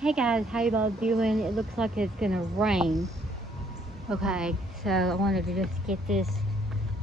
Hey guys, how you all doing? It looks like it's gonna rain. Okay, so I wanted to just get this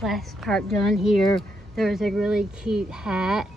last part done here. There's a really cute hat,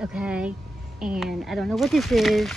okay? And I don't know what this is.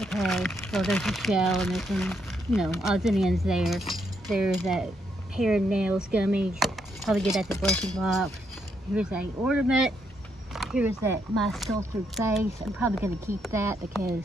Okay, well there's a shell and there's some, you know, odds and ends there. There's that pair of nails gummies. Probably get at the blessing box. Here's a ornament. Here's that my sculpted face. I'm probably gonna keep that because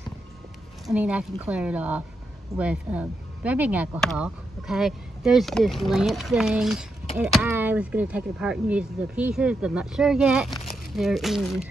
I mean I can clear it off with um, rubbing alcohol. Okay. There's this lamp thing, and I was gonna take it apart and use the pieces, but I'm not sure yet. There is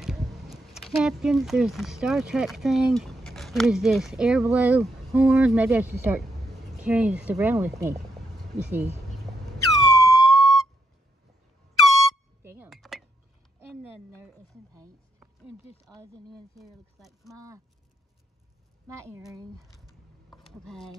napkins. There's the Star Trek thing. There's this air blow horn. Maybe I should start carrying this around with me. You see. Damn. And then there is some paint. And just odds and ends here looks like my my earring. Okay.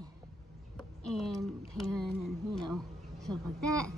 And pen and you know, stuff like that.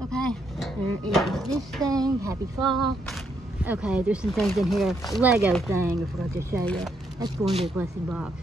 Okay. There is this thing, happy fall. Okay, there's some things in here. Lego thing, I forgot to show you. That's going to the blessing box.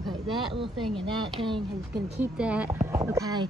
Okay, that little thing and that thing. I'm just gonna keep that. Okay.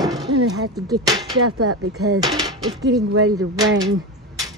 I'm gonna have to get this stuff up because it's getting ready to rain.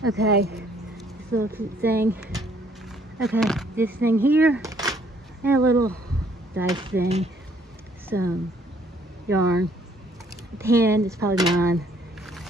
Okay. This little cute thing. Okay, this thing here. And a little dice thing. Some yarn. A pen, it's probably mine.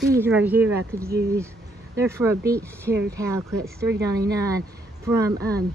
These right here I could use. They're for a beach chair towel clips, $3.99 from um,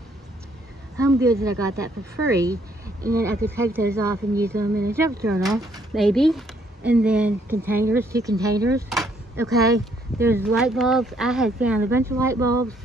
Home Goods and I got that for free. And then I could take those off and use them in a junk journal, maybe. And then containers, two containers. Okay, there's light bulbs. I had found a bunch of light bulbs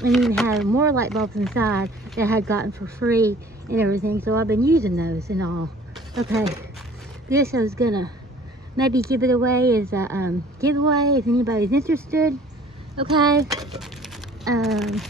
and even had more light bulbs inside that I had gotten for free and everything. So I've been using those and all. Okay, this I was gonna maybe give it away as a um, giveaway if anybody's interested. Okay. Um,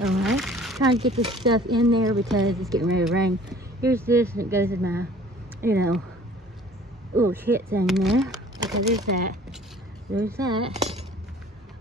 all right. Trying to get this stuff in there because it's getting ready to rain. Here's this and it goes in my, you know, little shit thing there. Okay, there's that. There's that.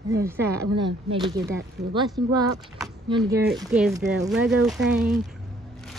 And there's that. I'm gonna maybe give that to the blessing box. I'm gonna give the Lego thing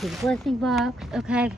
to the blessing box. Okay.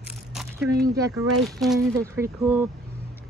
String decorations. That's pretty cool.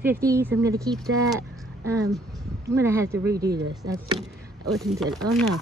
50s. I'm gonna keep that. Um, I'm gonna have to redo this. That's looking good. Oh no.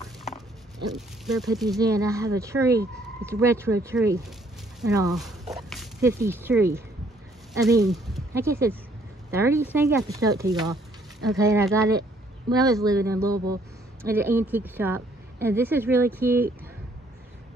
Better put these in. I have a tree. It's a retro tree and all. 50s tree. I mean, I guess it's 30s. Maybe I have to show it to y'all. Okay, and I got it when I was living in Louisville at an antique shop. And this is really cute.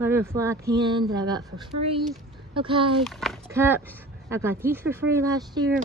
Butterfly pins that I got for free. Okay. Cups. I got these for free last year.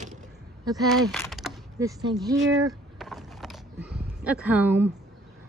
Okay. This thing here. A comb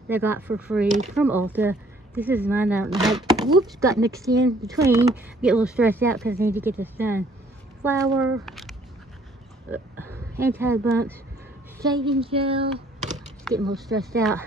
that I got for free from Ulta. This is mine. I don't whoops, got mixed in between. Get a little stressed out because I need to get this done. Flour. Uh, anti-bumps, Shaving gel. Getting a little stressed out.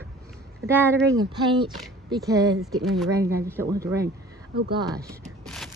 Battery and paint because it's getting ready to rain. I just don't want it to rain. Oh gosh.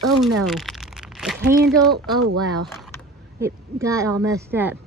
Oh no. A candle. Oh wow. It got all messed up.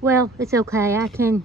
Well, it's okay. I can.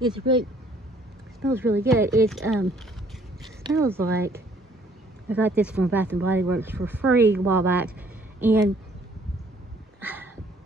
It's really smells really good. It um smells like I got this from Bath and Body Works for free a while back, and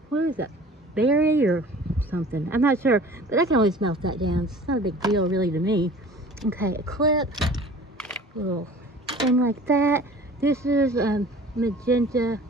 what is that? Berry or something? I'm not sure, but I can always melt that down. It's not a big deal really to me. Okay, a clip, little thing like that. This is um, magenta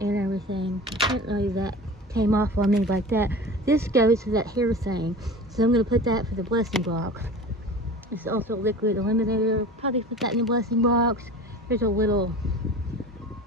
and everything. I don't know that came off on me like that. This goes to that hair thing. So I'm going to put that for the blessing box. It's also liquid eliminator. Probably put that in the blessing box. There's a little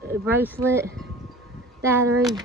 uh, bracelet, battery.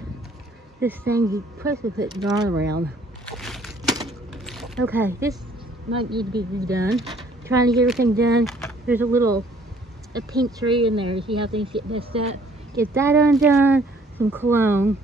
This thing you to put yarn around. Okay, this might need to be redone. Trying to get everything done. There's a little a pink tree in there. See how things get messed up. Get that undone. Some cologne.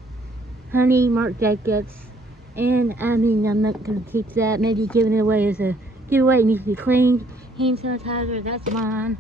Honey, Marc Jacobs. And I mean, I'm not going to keep that. Maybe giving it away as a giveaway. It needs to be cleaned. Hand sanitizer, that's mine.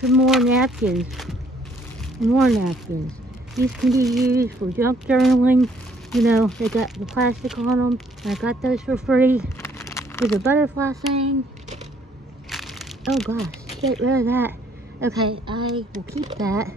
Some more napkins. More napkins. These can be used for junk journaling. You know, they got the plastic on them. I got those for free. There's a butterfly thing. Oh gosh, get rid of that. Okay, I will keep that.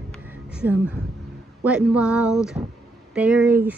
Some Wet and Wild berries.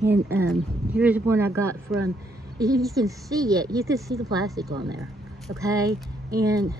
And um, here's one I got from, you can see it, you can see the plastic on there, okay? And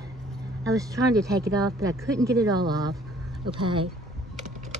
I was trying to take it off, but I couldn't get it all off, okay?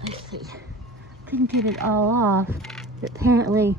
Let's see, couldn't get it all off, but apparently,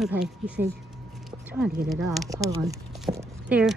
okay, you see, I'm trying to get it off, hold on, there,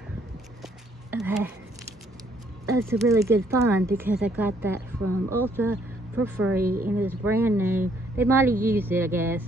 that's a really good find because I got that from Ulta for free and it's brand new. They might have used it, I guess.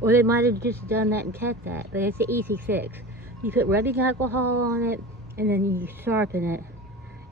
Or they might have just done that and kept that. But it's an easy fix. You put rubbing alcohol on it and then you sharpen it,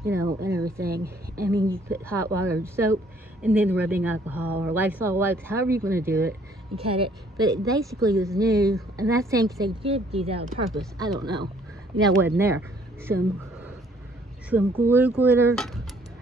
you know, and everything. I mean, you put hot water and soap and then rubbing alcohol or Lysol wipes, however you want to do it, and cut it. But it basically was new, and I think they did do that on purpose. I don't know. You know, wasn't there. Some some glue glitter,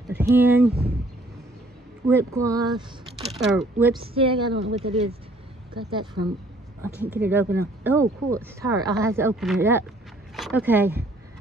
a pen, lip gloss, or lipstick, I don't know what that is. Got that from, I can't get it open. Oh, cool, it's Tarte. I'll have to open it up. Okay,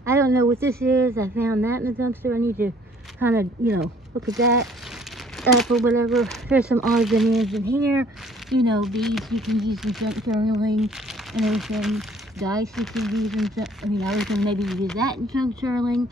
I don't know what this is. I found that in the dumpster. I need to kind of, you know, look at that up or whatever. There's some odds and ends in here. You know, beads you can use in junk journaling and everything. Dice you can use in junk, I mean, I was going to maybe use that in junk journaling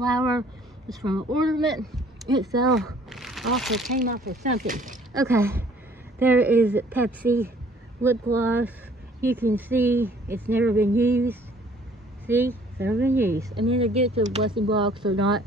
flower is from an ornament. It fell off or came off or something. Okay, there is Pepsi lip gloss. You can see it's never been used. See, it's never been used. I'm gonna get to blessing box or not.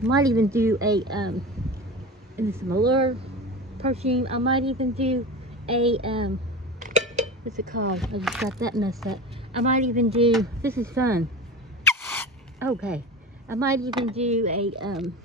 Might even do a um, this Malure perfume. I might even do a um, what's it called? I just got that messed up. I might even do. This is fun. Okay. I might even do a um,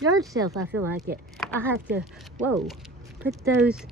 yard sale if I feel like it. I'll have to, whoa, put those,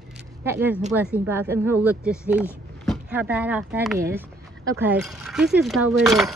that goes in the blessing box. I'm gonna look to see how bad off that is. Okay, this is my little,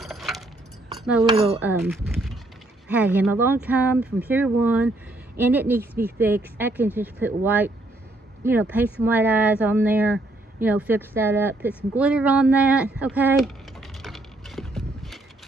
my little, um, had him a long time from Pier 1, and it needs to be fixed. I can just put white, you know, paint some white eyes on there, you know, fix that up, put some glitter on that, okay?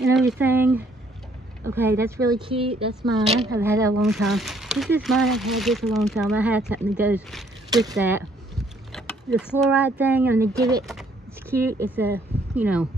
And everything. Okay, that's really cute. That's mine. I've had that a long time. This is mine. I've had this a long time. I have something that goes with that. The fluoride thing, I'm going to give it. It's cute. It's a, you know,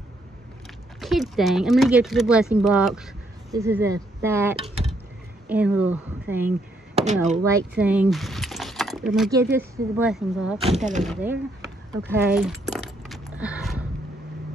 kid thing. I'm going to give it to the blessing box. This is a bat and little thing, you know, light thing. I'm going to give this to the blessing box. That over there. Okay.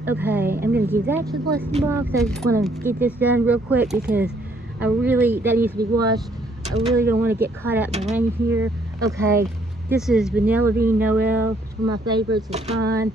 Okay, I'm gonna give that to the blessing box. I just wanna get this done real quick because I really, that needs to be washed. I really don't wanna get caught out in the rain here. Okay, this is Vanilla Bean Noel. It's one of my favorites, it's fine.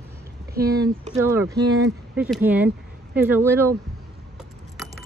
Pen, silver pen. Here's a pen. There's a little,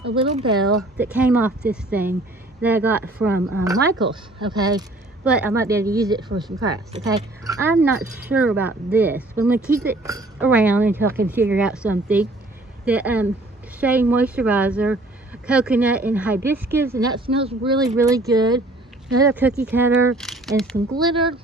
a little bell that came off this thing that I got from uh, Michael's, okay? But I might be able to use it for some crafts, okay? I'm not sure about this. I'm going to keep it around until I can figure out something. The um, Shea Moisturizer, coconut and hibiscus, and that smells really, really good. Another cookie cutter and some glitter.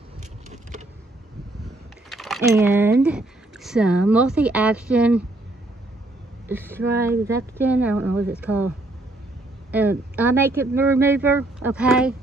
And some multi-action Strivectin, I don't know what it's called. Um, eye makeup remover, okay?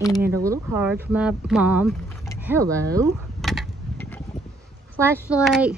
And a little card from my mom. Hello. Flashlight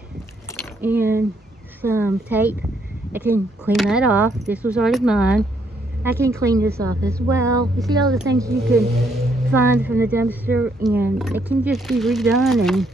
and some tape. I can clean that off. This was already mine. I can clean this off as well. You see all the things you can find from the dumpster and it can just be redone and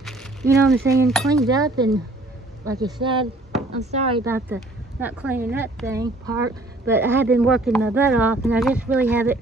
you know what I'm saying, cleaned up and like I said, I'm sorry about the not cleaning that thing part, but I have been working my butt off and I just really haven't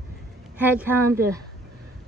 had time to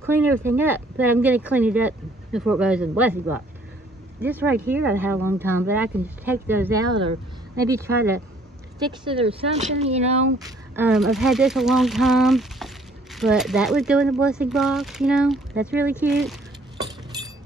clean everything up, but I'm going to clean it up before it goes in the blessing box. This right here I've had a long time, but I can just take those out or maybe try to fix it or something, you know. Um, I've had this a long time, but that would go in the blessing box, you know. That's really cute.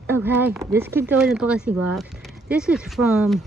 Okay, this could go in the blessing box. This is from,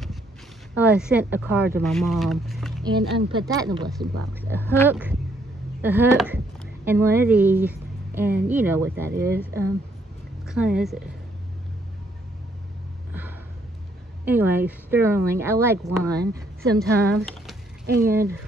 oh, I sent a card to my mom, and I can put that in the blessing box. A hook, a hook, and one of these and you know what that is um kind of is it anyway sterling i like wine sometimes and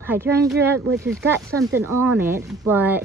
hydrangea which has got something on it but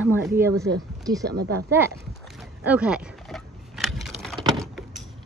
I might be able to do something about that. Okay.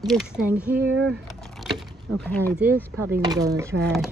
This thing here. Okay, this probably gonna go in the trash.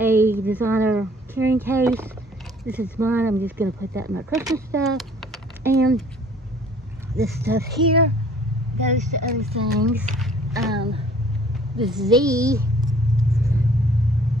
A designer carrying case. This is mine. I'm just gonna put that in my Christmas stuff. And this stuff here goes to other things. Um, the Z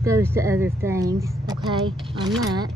goes to other things, okay, on that.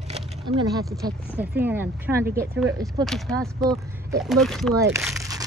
I'm gonna have to take the stuff in. I'm trying to get through it as quick as possible. It looks like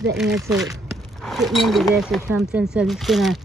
the answer getting into this or something, so I'm just gonna,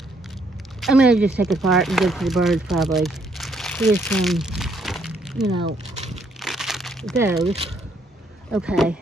I'm gonna just take it apart and give it to the birds probably. This one, you know, goes. Okay.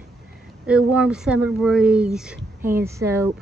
The warm summer breeze, hand soap,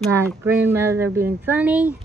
my grandmother being funny.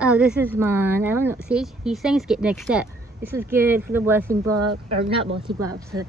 Oh, this is mine. I don't know. See, these things get mixed up. This is good for the blessing block, or not blessing blocks, the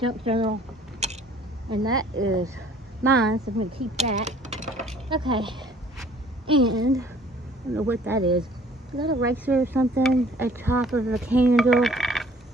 junk journal. And that is mine, so I'm going to keep that. Okay. And, I don't know what that is. Is that a eraser or something? A top of a candle,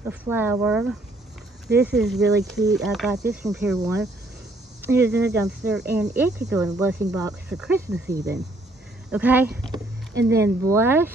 a flower. This is really cute. I got this from Pier 1. It is in a dumpster, and it could go in the blessing box for Christmas even. Okay? And then blush.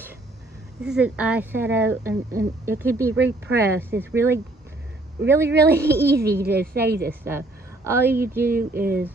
This is an eyeshadow, and, and it can be repressed. It's really, really, really easy to say this stuff. All you do is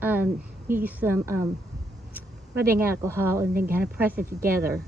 um, use some um, rubbing alcohol and then kind of press it together.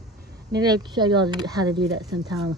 Maybe I'll show you all how to do that sometime.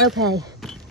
Okay,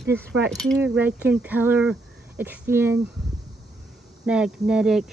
this right here, Redken Color Extend Magnetic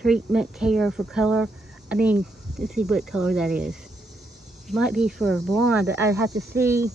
Treatment Care for Color. I mean, let's see what color that is. Might be for blonde, but I'd have to see.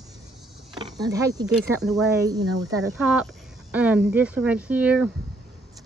I'd hate to get something away, you know, without a top. Um, this right here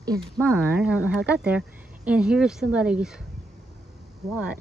is mine. I don't know how it got there. And here's somebody's watch.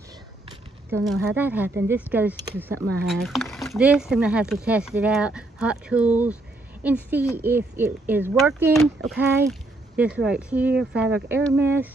Don't know how that happened. This goes to something I have. This, I'm going to have to test it out. Hot Tools. And see if it is working, okay? This right here, Fabric Air Mist,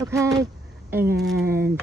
okay? And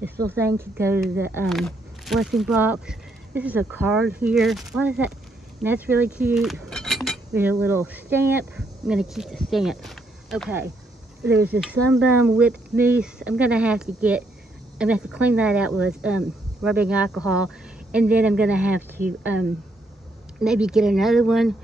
this little thing could go to the um, blessing blocks. This is a card here. What is that? And that's really cute. With a little stamp. I'm going to keep the stamp. Okay. There's a Sun Bum whipped mousse. I'm going to have to get, I'm going to have to clean that out with um, rubbing alcohol. And then I'm going to have to um, maybe get another one.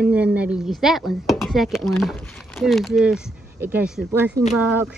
And then maybe use that one, the second one. Here's this. It goes to the blessing box,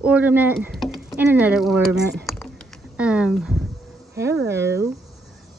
ornament, and another ornament. Um, hello.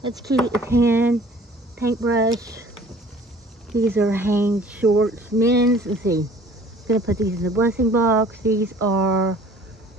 That's cute. A pen, paintbrush. These are hang shorts, men's. Let's see. Gonna put these in the blessing box. These are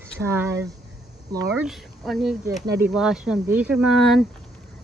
size large. I need to maybe wash them. These are mine.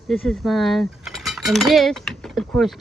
This is mine. And this, of course,